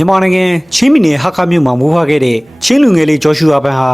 မြန်မာနိုင်ငံချင်းပြည်နယ်ဟာခါမြို့မှာမိုးဖွားခဲ့တဲ့ချင်းလူငယ်လေးဂျော်ရှူအာဘန်ဟာ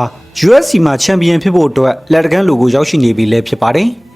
USC မှာချန်ပီယံဖြစ်ဖို့အတွက်လက်တကန်းလိုကိုရောက်ရှိနေပြီလည်းဖြစ်ပါတယ်။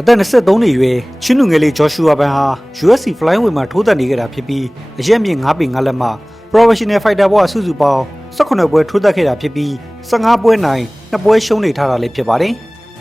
အသက်23နှစ်အရွယ်ချင်းလူငယ်လေးဂျော်ရှူအာဘန်ဟာ USC Flyweight မှာထိုးသက်နေခဲ့တာဖြစ်ပြီးအရက်မြင့်9ပေ9လက်မှ Professional Fighter ဘဝစုစုပေါင်း18ပွဲထိုးသက်ခဲ့တာဖြစ်ပြီး15ပွဲနိုင်2ပွဲရှုံးနေထားတာလည်းဖြစ်ပါတယ်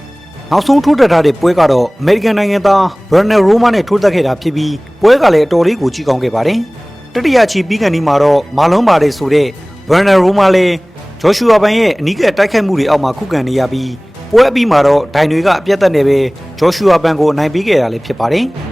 ။နောက်ဆုံးထိုးသက်ထားတဲ့ပွဲကတော့ American နိုင်ငံသား Bernard Roma နဲ့ထိုးသက်ခဲ့တာဖြစ်ပြီးပွဲကလည်းအတော်လေးကိုကြီးကောင်းခဲ့ပါတယ်။တတိယချီပြီးကန်ဒီမှာတော့မာလုံးပါတယ်ဆိုတဲ့ Bernard Roma လည်းဂျော်ရှူအာဘန်ရဲ့အနီးကပ်တိုက်ခိုက်မှုတွေအောက်မှာခုခံနေရပြီးပွဲအပြီးမှာတော့ဒိုင်တွေကအပြတ်သက်နေပဲဂျော်ရှူအာဘန်ကိုအနိုင်ပေးခဲ့တာလည်းဖြစ်ပါတယ်။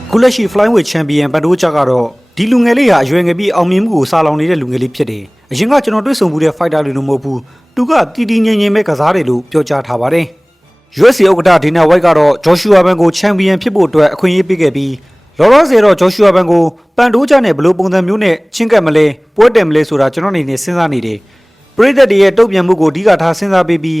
ခုလက်ရှိ Flyweight Champion ပန်တိုးကြကတော့ဒီလူငယ်လေးဟာအရွယ်ငယ်ပြီးအောင်မြင်မှုကိုစာလောင်နေတဲ့လူငယ်လေးဖြစ်တယ်။အရင်ကကျွန်တော်တွေ့ဆုံမှုတဲ့ fighter တွေလို့မဟုတ်ဘူး။သူကတီတီငင်ငင်ပဲကစားတယ်လို့ပြောကြားထားပါတယ်။ UFC ဥက္ကဋ္ဌဒီနာဝိုက်ကတော့ Joshua Ban ကို Champion ဖြစ်ဖို့အတွက်အခွင့်အရေးပေးခဲ့ပြီးလောလောဆယ်တော့ Joshua Ban ကိုပန်တိုးကြနဲ့ဘယ်လိုပုံစံမျိုးနဲ့ချင်းကပ်မလဲပွဲတယ်မလဲဆိုတာကျွန်တော်အနေနဲ့စဉ်းစားနေတယ်။ပရိသတ်တွေရဲ့တုံ့ပြန်မှုကိုအဓိကထားစဉ်းစားပေးပြီး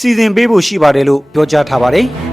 စီစဉ်ပေးဖို့ရှိပါတယ်လို့ပြောကြားထားပါတယ်။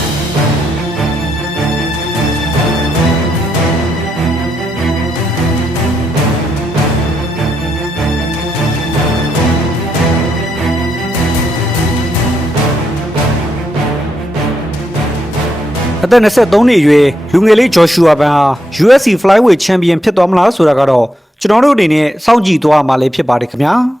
အသက်23နှစ်အရွယ်လူငယ်လေးဂျော်ရှူအာဘန်ဟာ UFC Flyweight Champion ဖြစ်သွားမလားဆိုတာကတော့ကျွန်တော်တို့အနေနဲ့စောင့်ကြည့်သွားမှာလည်းဖြစ်ပါတယ်ခင်ဗျာ။